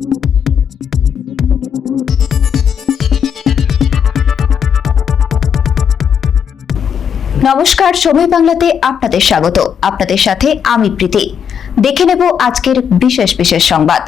নমস্কার সময় বাংলাতে আপনাদের স্বাগত। আপনাদের সাথে আমি প্রীতি। দেখে নেব আজকের বিশেষ বিশেষ সংবাদ।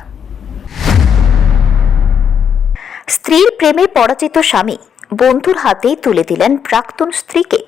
স্ত্রীর প্রেমে পরাজিত স্বামী বন্ধুর হাতেই তুলে দিলেন প্রাক্তন স্ত্রীকে।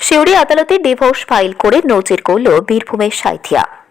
শিউড়ি আদালতে ডিভোর্স ফাইল করে নজির করল বীরভূমের সাঁথিয়া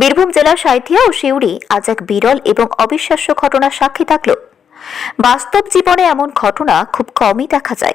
বীরভূম জেলার সাঁথিয়া ও শিউড়ি আজ এক বিরল এবং অবিশ্বাস্য ঘটনা সাক্ষী থাকল। বাস্তব জীবনে এমন ঘটনা খুব কমই দেখা যায়।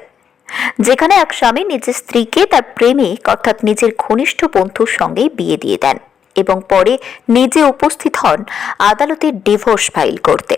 যেখানে এক স্বামী নিজের স্ত্রীকে তার প্রেমিক অর্থাৎ নিজের ঘনিষ্ঠ বন্ধুর সঙ্গে বিয়ে দিয়ে দেন এবং পরে নিজে উপস্থিত হন আদালতে ডিভোর্স ফাইল করতে।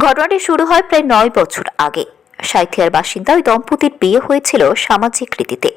ঘটনাটি শুরু হয় প্রায় নয় বছর আগে। সাঁথিয়ার বাসিন্দা ওই দম্পতির বিয়ে হয়েছিল সামাজিক রীতিতে।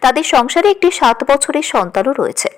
তাদের সংসারে একটি সাত বছরের সন্তানও রয়েছে।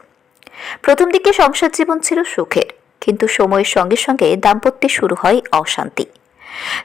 প্রথম দিকে সংসার জীবন ছিল সুখের, কিন্তু সময়ের সঙ্গে সঙ্গে দাম্পত্যে শুরু হয় অশান্তি।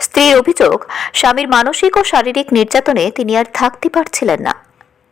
স্ত্রীর অভিযোগ, স্বামীর মানসিক ও শারীরিক নির্যাতনে তিনি আর থাকতে পারছিলেন না।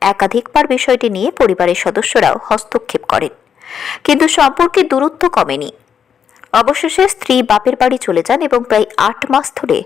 একাধিকবার বিষয়টি নিয়ে পরিবারের সদস্যরাও হস্তক্ষেপ করেন, কিন্তু সম্পর্কে দূরত্ব কমেনি। অবশেষে স্ত্রী বাপের বাড়ি চলে যান এবং প্রায় আট মাস ধরে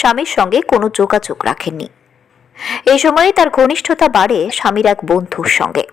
স্বামীর সঙ্গে কোনো যোগাযোগ রাখেননি। এই সময়ে তার ঘনিষ্ঠতা বাড়ে স্বামীর এক বন্ধুর সঙ্গে।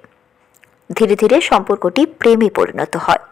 ধীরে ধীরে সম্পর্কটি প্রেমে পরিণত হয়।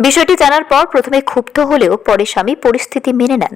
বিষয়টি জানার পর প্রথমে ক্ষুব্ধ হলেও পরে স্বামী পরিস্থিতি মেনে নেন।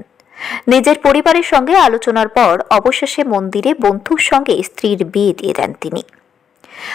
নিজের পরিবারের সঙ্গে আলোচনার পর অবশেষে মন্দিরে বন্ধুর সঙ্গে স্ত্রীর বিয়ে দিয়ে দেন তিনি।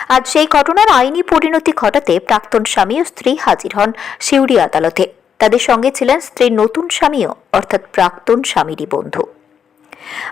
আজ সেই ঘটনার আইনি পরিণতি ঘটাতে প্রাক্তন স্বামী ও স্ত্রী হাজির হন সিউড়ি আদালতে। তাদের সঙ্গে ছিলেন স্ত্রীর নতুন স্বামীও, অর্থাৎ প্রাক্তন স্বামীরই বন্ধু।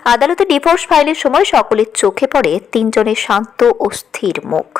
আদালতে ডিভোর্স ফাইলের সময় সকলের চোখে পড়ে তিনজনের শান্ত ও স্থির মুখ।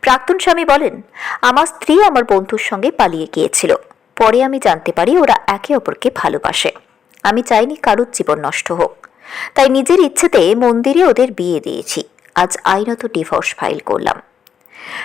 প্রাক্তন স্বামী বলেন, আমার স্ত্রী আমার বন্ধুর সঙ্গে পালিয়ে গিয়েছিল। পরে আমি জানতে পারি ওরা একে অপরকে ভালোবাসে। আমি চাইনি কারুর জীবন নষ্ট হোক। তাই নিজের ইচ্ছেতে মন্দিরে ওদের বিয়ে দিয়েছি। আজ আইনত ডিভোর্স ফাইল করলাম।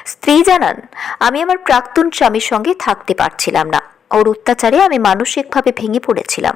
স্ত্রী জানান, আমি আমার প্রাক্তন স্বামীর সঙ্গে থাকতে পারছিলাম না। ওর অত্যাচারে আমি মানসিকভাবে ভেঙে পড়েছিলাম।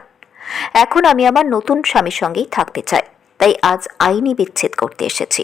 এখন আমি আমার নতুন স্বামীর সঙ্গেই থাকতে চাই। তাই আজ আইনি বিচ্ছেদ করতে এসেছি।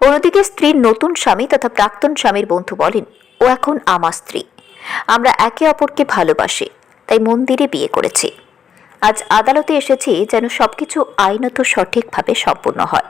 অন্যদিকে স্ত্রীর নতুন স্বামী তথা প্রাক্তন স্বামীর বন্ধু বলেন, ও এখন আমার স্ত্রী। আমরা একে অপরকে ভালোবাসি, তাই মন্দিরে বিয়ে করেছি। আজ আদালতে এসেছি যেন সবকিছু আইনত সঠিকভাবে সম্পূর্ণ হয়।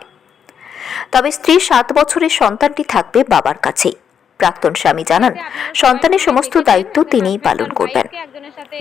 তবে স্ত্রী সাত বছরের সন্তানটি থাকবে বাবার কাছেই। প্রাক্তন স্বামী জানান, সন্তানের সমস্ত দায়িত্ব তিনিই পালন করবেন।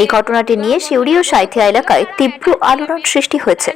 এই ঘটনাটি নিয়ে শিউরি ও সাঁথিয়া এলাকায় তীব্র আলোড়ন সৃষ্টি হয়েছে।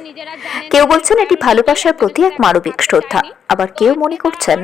কেউ বলছেন এটি ভালোবাসার প্রতি এক মানবিক শ্রদ্ধা। আবার কেউ মনে করছেন,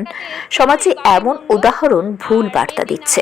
সমাজে এমন উদাহরণ ভুল বার্তা দিচ্ছে।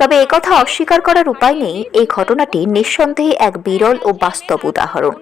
তবে একথা অস্বীকার করার উপায় নেই। এই ঘটনাটি নিঃসন্দেহে এক বিরল ও বাস্তব উদাহরণ,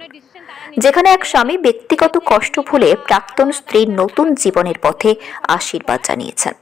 যেখানে এক স্বামী ব্যক্তিগত কষ্ট ভুলে প্রাক্তন স্ত্রীর নতুন জীবনের পথে আশীর্বাদ জানিয়েছেন।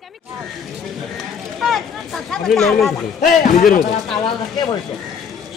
নিজের মতো।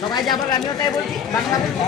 সবাই যাবার আমিও তাই বলছি বাংলা বলছি।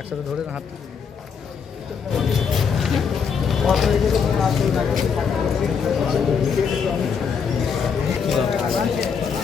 একসাথে ধরে হাত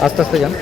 আস্তে আস্তে যান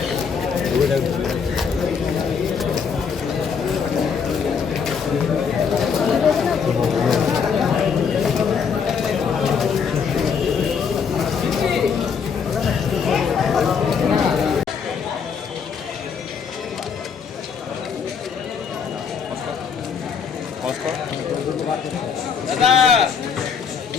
আমরা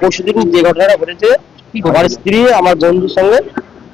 পরশুদিন যে ঘটনাটা ঘটেছে, আমার স্ত্রী, আমার বন্ধুর সঙ্গে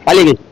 পালিয়ে গেছে।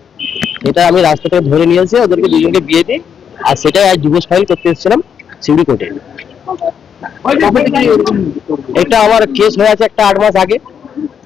সেটা আমি রাস্তা থেকে ধরে নিয়ে এসে ওদেরকে দুজনকে বিয়ে দিই। আর সেটাই আজ ডিভোর্স ফাইল করতে এসেছিলাম সিউড়ি কোর্টে। এটা আমার কেস হয়ে আছে একটা আট মাস আগে।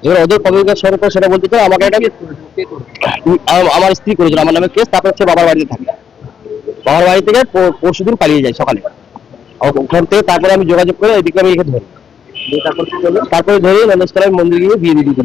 এবার ওদের কমিউনিকেট স্বরূপ সেটা বলতে চাই, আমাকে এটা আমার স্ত্রী করেছিল, আমার নামে কেস তারপর হচ্ছে বাবার বাড়িতে থাকে। বাবার বাড়ি থেকে পরশু দিন পালিয়ে যায় সকালে। ওখান থেকে তারপরে আমি যোগাযোগ করে এদিকে আমি এখানে ধরি। তারপরে ধরে নন্দস্করের মন্দির গিয়ে বিয়ে দিয়ে দিতে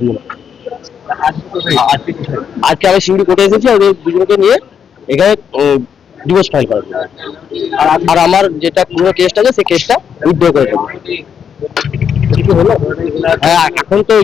আজকে আমি সিউড়ি কোর্টে এসেছি ওদের দুজনকে নিয়ে এখানে ডিভোর্স ফাইল আর আর আমার যেটা পুরো কেসটা আছে, সেই কেসটা উইথড্র করে দেবো। হ্যাঁ এখন তো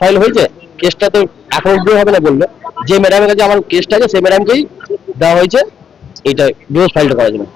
ফাইল হয়েছে। কেসটা তো এখন উইথড্র হবে না বলল। যে ম্যাডামের কাছে আমার কেসটা আছে সেই ম্যাডামকেই দেওয়া হয়েছে। ফাইলটা করার জন্য।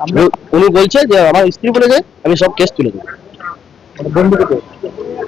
উনি- বলছে যে, আমার স্ত্রী আমি সব কেস তুলে দেবো।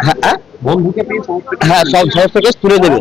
হ্যাঁ হ্যাঁ। হ্যাঁ সমস্ত কেস তুলে দেবে?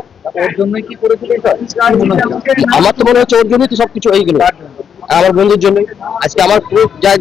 আমার তো মনে হচ্ছে ওর জন্যই তো সবকিছু আমার বন্ধুর জন্যই। আজকে আমার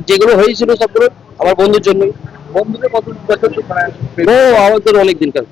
যেগুলো হয়েছিল সবগুলো আমার বন্ধুর জন্যই। বন্ধুকে কত বছর মানে ও আমাদের অনেক দিনকার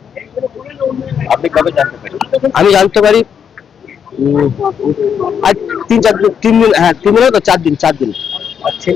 আপনি কবে জানতে পারেন আমি জানতে পারি তিন চার দিন তিন দিন হ্যাঁ তিন দিন তো চার দিন চার দিন আচ্ছা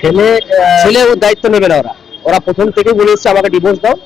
ছেলে ছেলে ওর দায়িত্ব নেবে না ওরা ওরা প্রথম থেকে বলে এসছে আমাকে ডিভোর্স দাও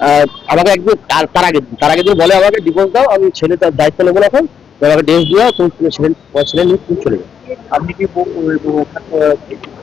আহ, আমাকে একদিন তার তার আগের দিন তার আগের দিন বলে আমাকে ডিভোর্স দাও আমি ছেলে তার দায়িত্ব নেব না এখন আমাকে ড্রেস দিয়ে তুমি ছেলে ছেলে নিয়ে তুমি চলে যাও আপনি কি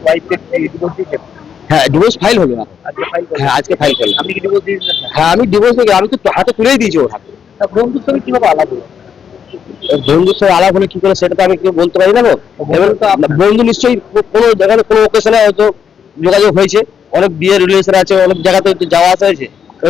ওয়াইফকে ডিভোর্স দিয়েছেন হ্যাঁ ডিভোর্স ফাইল হলো না। আজকে ফাইল হ্যাঁ আজকে ফাইল করলাম আপনি কি ডিভোর্স দিয়েছেন হ্যাঁ আমি ডিভোর্স থেকে আমি তো হাতে তুলেই দিয়েছি ওর হাতে। বন্ধুর সঙ্গে কীভাবে আলাদা হলো? বন্ধুর সঙ্গে আলাপ হলে কি করে সেটা তো আমি কেউ বলতে পারি না। এবার তো আপনার বন্ধু নিশ্চয়ই কোনো জায়গায় কোনো ওকেশনে হয়তো যোগাযোগ হয়েছে। অনেক বিয়ে রিলেশন আছে অনেক জায়গাতে হয়তো যাওয়া আসা হয়েছে।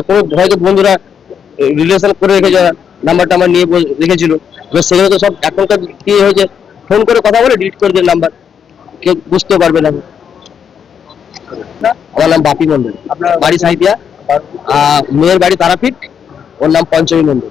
কোনো হয়তো বন্ধুরা রিলেশন করে রেখে যাওয়া নাম্বারটা আমার নিয়ে রেখেছিল। এবার সেগুলো তো সব এখনকার কি হয়েছে। ফোন করে কথা বলে ডিলিট করে দেন নাম্বার কেউ বুঝতে পারবে না আমার নাম বাপি মন্ডল বাড়ি সাইদিয়া আহ, মেয়ের বাড়ি তারাপীঠ। ওর নাম পঞ্চমী মন্ডল?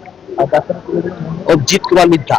অভিজিৎ কুমার মিথ্যা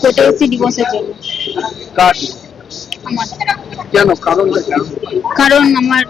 কোর্টে এসেছি? ডিভোর্সের জন্য। কেন? কারণটা কারণ আমার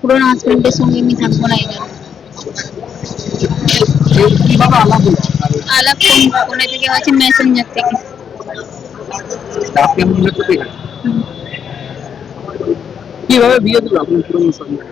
পুরোনো হাজবেন্ডের সঙ্গে আমি থাকব না কীভাবে হলো? আলাপ ফোন ফোনে থেকে হয়েছে? মেসেঞ্জার থেকে। আপনি মনে কীভাবে বিয়ে দিল আপনি পুরনো সঙ্গে?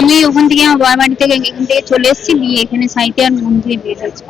আমি ওখান থেকে আমার বাবার বাড়ি থেকে এখান থেকে চলে এসেছি বিয়ে এখানে সাইতে আর মন থেকে বিয়ে হয়েছে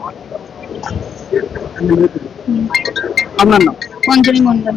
আপনার নাম? পঞ্চমী মন্ডল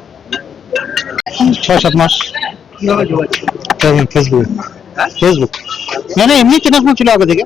ছয় সাত মাস ফেসবুক ফেসবুক না না এমনি চেনাশোনা ছিল আগে থেকে।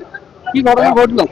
কি ঘটনা ঘটলো?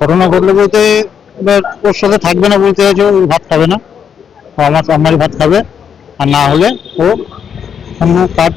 ঘটনা ঘটলো বলতে এবার ওর সাথে থাকবে না বলতে হয়েছে ও ভাত খাবে না। ও আমার আমারই ভাত খাবে আর না হলে ও কাজ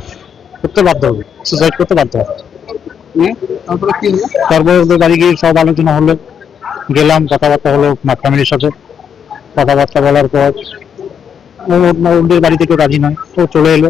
করতে বাধ্য হবে সুসাইড করতে বাধ্য হবে। নিয়ে তারপরে কি হলো? তারপর ওদের বাড়ি গিয়ে সব আলোচনা হলো গেলাম কথাবার্তা হলো ফ্যামিলির সাথে। কথাবার্তা বলার পর ওদের বাড়ি থেকে রাজি নয় ও চলে এলো।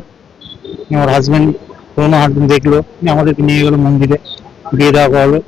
আমার হাজবেন্ড পুরোনো হাজবেন্ড দেখল আমাদেরকে নিয়ে গেলো মন্দিরে বিয়ে দেওয়া হলো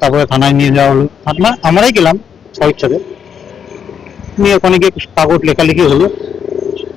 তারপরে থানায় নিয়ে যাওয়া হলো। আমরা আমরাই গেলাম স্বইচ্ছাতে নিয়ে ওখানে গিয়ে কাগজ লেখালেখি হলো।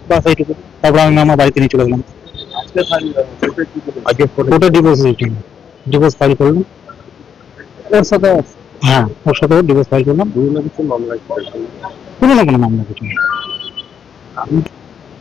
বাস এইটুকু। তারপর আমি আমার বাড়িতে নিয়ে চলে গেলাম। আজকে ডিভোর্স ফাইল করলাম। ওর সাথে হ্যাঁ ওর সাথে ডিভোর্স ফাইল করলাম। বিভিন্ন কিছু মামলা করেছিল। পুরোনো কোনো মামলা কিছু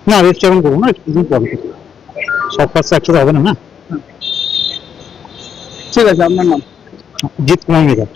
না রেজিস্ট্রি এখন করব না কিছুদিন পরে সব কাজ একসাথে হবে না না? ঠিক আছে আপনার নাম? জিৎ কুমার মেঘা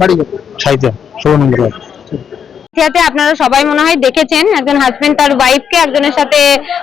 বাড়ি? সাইজা ষোলো নম্বর ওয়ার্ড। আপনারা সবাই মনে হয় দেখেছেন। একজন হাজবেন্ড তার ওয়াইফকে একজনের সাথে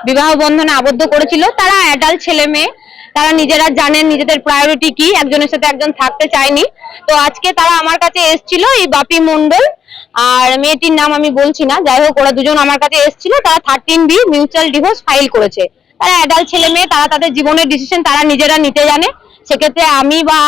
বিবাহ বন্ধনে আবদ্ধ করেছিল। তারা অ্যাডাল্ট ছেলে মেয়ে। তারা নিজেরা জানেন নিজেদের প্রায়োরিটি কি, একজনের সাথে একজন থাকতে চায়নি। তো আজকে তারা আমার কাছে এসেছিল এই বাপি মন্ডল আর মেয়েটির নাম আমি বলছি না, যাই হোক, ওরা দুজন আমার কাছে এসেছিল। তারা thirteen B mutual divorce file করেছে। তারা অ্যাডাল্ট ছেলে মেয়ে, তারা তাদের জীবনের ডিসিশন তারা নিজেরা নিতে জানে। সেক্ষেত্রে আমি বা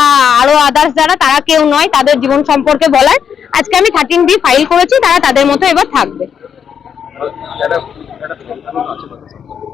আরও আদার্স যারা, তারা কেউ নয়, তাদের জীবন সম্পর্কে বলার। আজকে আমি থার্টিন বি ফাইল করেছি, তারা তাদের মতো এবার থাকবে।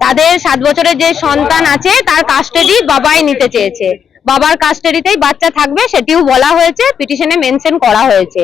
তাদের সাত বছরের যে সন্তান আছে, তার কাস্টাডি বাবাই নিতে চেয়েছে। বাবার কাস্টাডিতেই বাচ্চা থাকবে, সেটিও বলা হয়েছে পিটিশনে মেনশন করা হয়েছে।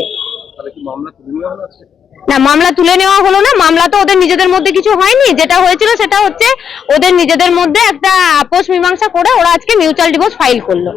না, মামলা তুলে নেওয়া হলো না, মামলা তো ওদের নিজেদের মধ্যে কিছু হয়নি। যেটা হয়েছিল সেটা হচ্ছে, ওদের নিজেদের মধ্যে একটা আপোষ মীমাংসা করে ওরা আজকে মিউচুয়াল ডিভোর্স ফাইল করল।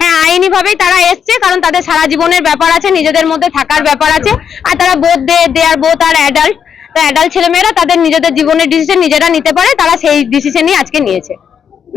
হ্যাঁ আইনি ভাবেই তারা এসছে কারণ তাদের সারা জীবনের ব্যাপার আছে নিজেদের মধ্যে থাকার ব্যাপার আছে। আর তারা বোধ দে দে আর বোধ আর অ্যাডাল্ট তো অ্যাডাল্ট ছেলেমেয়েরা তাদের নিজেদের জীবনের ডিসিশন নিজেরা নিতে পারে তারা সেই ডিসিশনই আজকে নিয়েছে।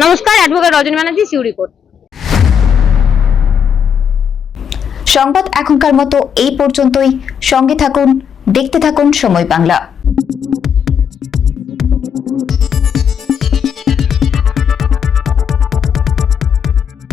নমস্কার অ্যাডভোকেট রজনী ব্যানার্জি সংবাদ এখনকার মতো এই পর্যন্তই। সঙ্গে থাকুন দেখতে থাকুন সময় বাংলা।